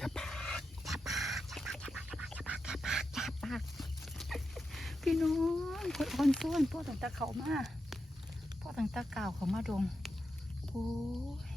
อย่าปากอย่าปากอย่าปากอย่าปากอย่าปากอย่าปากอย่าปากอย่าปากพี่น้องคนอ่อนซ้วนพ่อตั้งตาเขามาพ่อตั้งตาเก่าวเขามาดงโอ้ย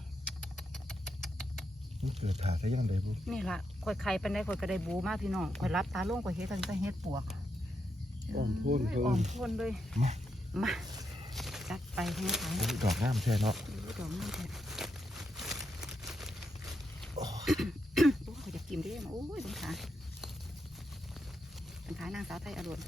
มันเกิดถาซะยังไงบุนี่ล่ะข่อยไข่เป็นได้ข่อยกระไดบูมากพี่น้องข่อยรับตาล่งข่อยเฮ็ดตั้งแต่เฮ็ดปวกอ้อมพ่นเอ้เพิ่ยมอ้อมพ่นเลยมามาจัดไปให้ขายดอกงามแท้เนาะดอกน้ำแท้ อ้ยสงขาสงขานางสาวไทยอรด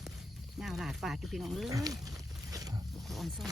หน้าหลาดฝาดจุพี่น้องเอ้ยโอ้โหอ่อนส้ม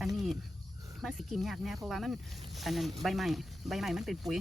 อันนี้มันสิกินยากแน่เพราะว่ามัน อันนั้นใบใหม่ใบใหม่มันเป็นปุ๋ย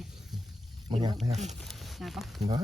มันยากไหมอืยากปะเนาะ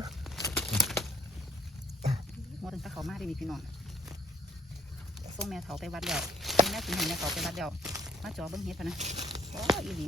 โมดังตะเขามาได้มีพี่น้องส่งแม่เถาไปวัดแล้วแม่ถึงเห็นแม่เถาไปวัดแล้วมาจอเบิ้งเฮ็ดพะนะโอ้อีหลี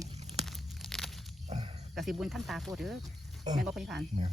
กะสิบุญท่านตาโพดเด้อ แม่นบ่ไปผ่านเนี่ย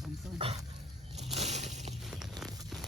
สองต้น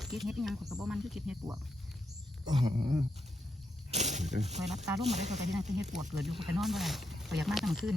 เก็บเฮ็ดอิหยังขอยกระบ่มันคือเก็บเฮ็ดปวกอื้อหือเดี๋ยวคอยรับตาลงมาได้คอยไปที่นั่นคือเฮ็ดปวกเกิดอยู่ข้อยไปนอนบ่ได้ข่อยอยากมาทั้งคืน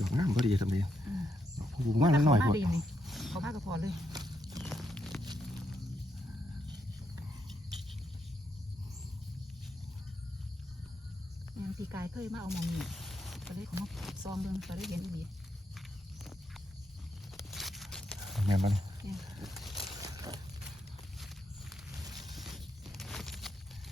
ดอกงามพอดีทำไมอืมดอกผู้มาแล้วหน่อยเขาพมาอได้ยังไงเขามาก็พอเลย ยังปีกายเคยมาเอามองนี่ก็เลยของซอมเบิ่งก็เลยเห็นอีหลีแม่นมัน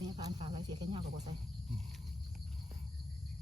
นี่ปานปลาไหลเสียแค่เงากับบ่ใส่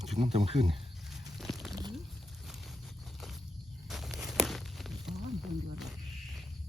ถึงน้ำจะมาขึ้นอ๋อมันเป็นเดือด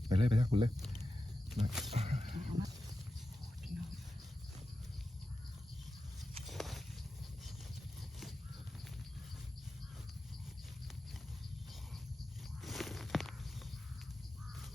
ไปเลยไปเลยคุณเลย เอามาพี่น้อง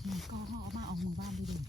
มัน ก็เขาเอามาเอาหมู่บ้านดีเด่น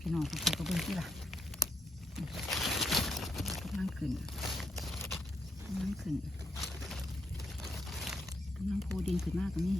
พี่น้องทุกคนก็เบิ่งที่ล่ะกำลังขึ้นำลังขึ้นกำลังโพดินขึ้นมากตรงนี้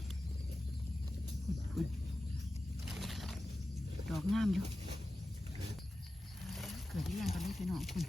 คุณดอกงามอยู่ เกิดที่ยังกันเลยพี่น้องคุณ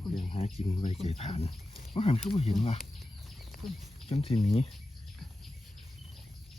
คุณเดี๋ยวหากินใบเกยผ่านว่าหันคือบ่เห็นว่ะคุณจังทีนี้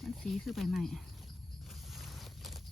มันสีคือใบไม้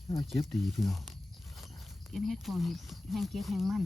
น่าเก็บดีพี่น้องเก็บเห็ดพวงเห็ดแห้งเก็บแห้งมัน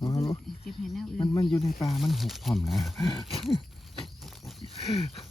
ว่ารู้เก็บเห็ดแนวอื่มันนมันอยู่ในป่ามันหกพร้อมนะ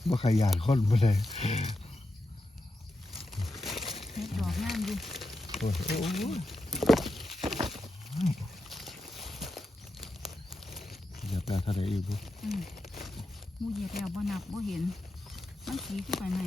บ่ขยานคนบ่เลยเห็ดดอกงามอยู่โอ้โหเหยียบได้เท่าไรอีกบุอืมหมูเหยียดแล้วบ่นับบ่เห็น มันสีคือใบไม้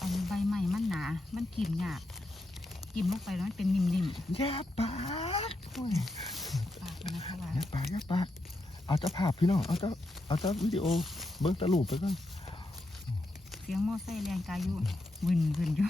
อันใบไม้มันหนา มันกินยาก กินลงไปแล้วมันเป็นนิ่มแย่ปากโอ้ยๆปากมันนะคะว่าแย่ปากแย่ปากเอาเจ้าภาพพี่น้อง เอาเจ้าเอาเจ้าวิดีโอ เบิ้งตะลูปไปก่อนเสียงมอไซค์แรงกายอยู่วินวินอยู่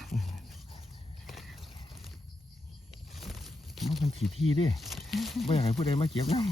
มันเป็นถีที่เดิไม่อยากให้ผู้ใดมาเก็บนะ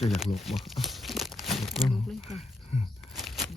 จะอยากหลบบ่เอาหลบก่อนลุกเลยค่ะ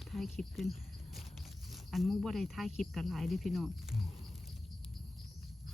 ถ่ายคลิปกัน อันหมูบ่ได้ถ่ายคลิปกันหลายเดิพี่น้อง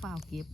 ฝ้าวเก็บ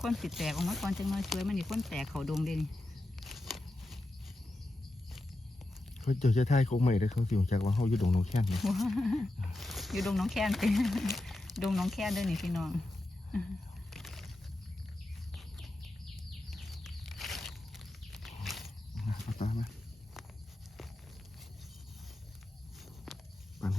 คนสิแตกออกมาก่อนจังน้อยช่วยมันนี่คนแตกเขาดงเลยนี่เขาเจอจะท่ายโค้งใหม่เลยเขาสิงจากว่าเขาอยู่ดงนงแค่นเนี่ยอยู่ดงน้องแคนเป็นดงน้องแคนเด้วยนี่พี่น้อง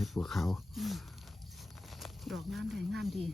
ให้ปวดเขาดอกงามแต่งามดี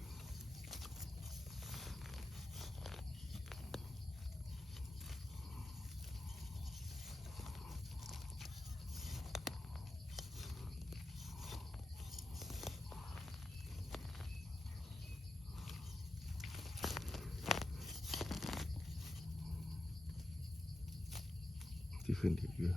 ที่ขึ้นอีกเยอะ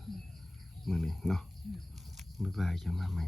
มือนี้เนาะมือยบายจะมาใหม่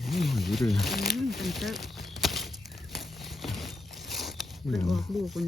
หน่อยอยู่ด้วยอืมตั้งแต่เพิ่นออกลูกคน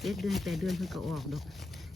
เจ็ดเดือนแปดเดือนเพิ่นก็ออกดอก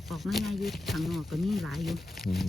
ออกมาง่ายอยู่ทางนอกก็มีหลายอยู่อืม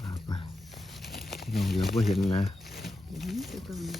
เอาไปพี่น้องเดี๋ยวบ่เห็นนะอืมคือตรงนี้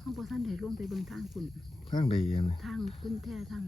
ข้างบนท่านได้ร่วมไปเบิ่งทางคุณข้างใดเย็นทางคุณแท้ทาง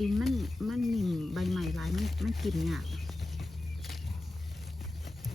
ดินมันมันนิ่มใบใหม่หลายมันมันกินยาก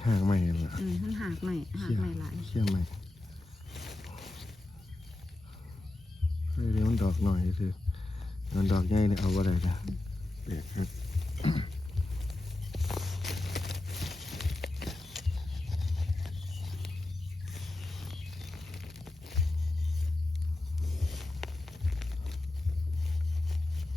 ข้างไม่เห็นละอืมมันหากใหม่หากใหม่หลายเชี่ยไหมเฮ้ยเดี๋ยวมันดอกหน่อยสิมันดอกใหญ่เนี่ยเอาว่าได้นะเด็กครับ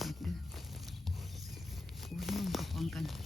อ้ยนุ่มกับพร้อมกันเลย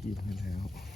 กินไปแล้ว